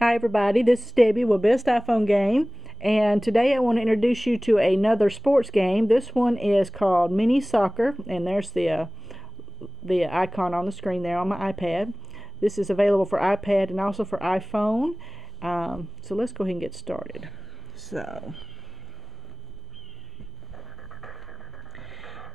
Hi everybody, this is Debbie with Best iPhone Game and today I want to introduce you to another sports game. This one is called Mini Soccer and there's the uh, the icon on the screen there on my iPad. This is available for iPad and also for iPhone. Um, so let's go ahead and get started. So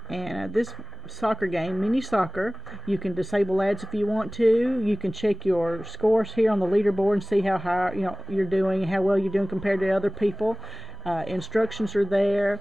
And uh, this soccer game, mini soccer, you can disable ads if you want to. You can check your scores here on the leaderboard and see how high you know you're doing, how well you're doing compared to other people. Uh, instructions are there.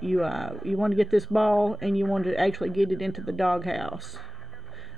You uh, you want to get this ball and you want to actually get it into the doghouse,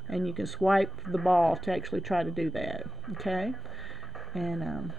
and you can swipe the ball to actually try to do that. Okay, and um,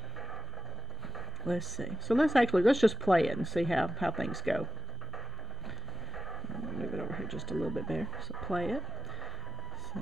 let's see. So let's actually let's just play it and see how how things go move it over here just a little bit there. So play it. So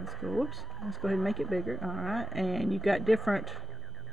let's go, whoops, let's go ahead and make it bigger. All right, and you've got different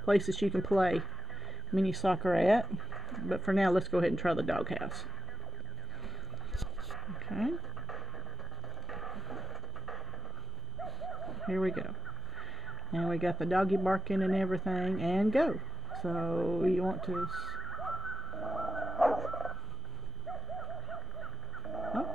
places you can play mini soccer at. But for now, let's go ahead and try the doghouse. Okay. Here we go. And we got the doggy barking and everything, and go. So you want to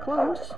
close.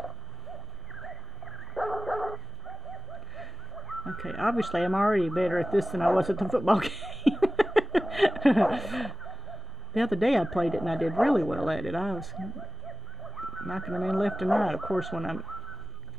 Okay, obviously I'm already better at this than I was at the football game. the other day I played it and I did really well at it. I was knocking them in left and right. Of course, when I'm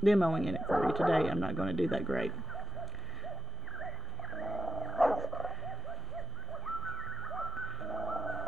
demoing in it for you today, I'm not going to do that great.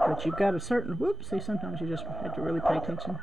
But you've got a certain, whoops, see, sometimes you just have to really pay attention.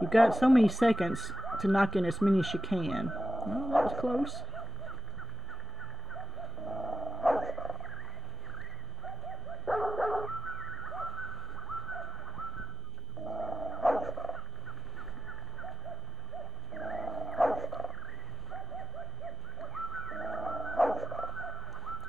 You've got so many seconds to knock in as many as you can. Well, that was close.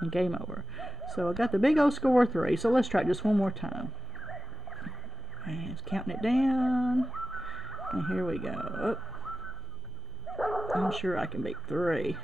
And game over. So I got the big old score three. So let's try it just one more time. And it's counting it down. And here we go. Oh. I'm sure I can make three.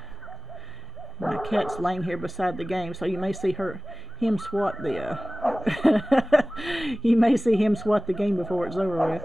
My cat's laying here beside the game, so you may see her, him swat the, uh, you may see him swat the game before it's over with.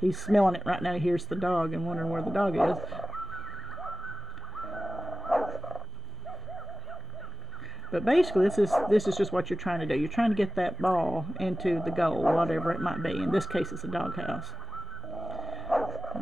He's smelling it right now. He hears the dog and wondering where the dog is. But basically, this is this is just what you're trying to do. You're trying to get that ball into the goal, whatever it might be. In this case, it's a doghouse.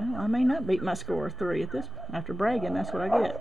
I may not beat my score of three at this. After bragging, that's what I get.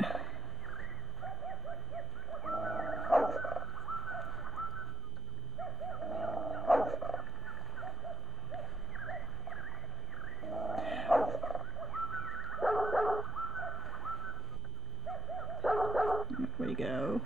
There we go.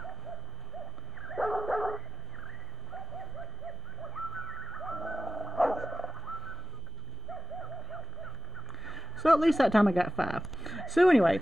So at least that time I got five. So anyway,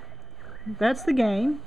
that's the game.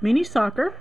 Mini soccer.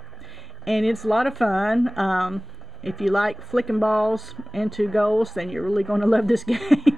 And it's a lot of fun. Um, if you like flicking balls into goals, then you're really going to love this game.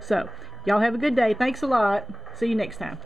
so, y'all have a good day. Thanks a lot. See you next time.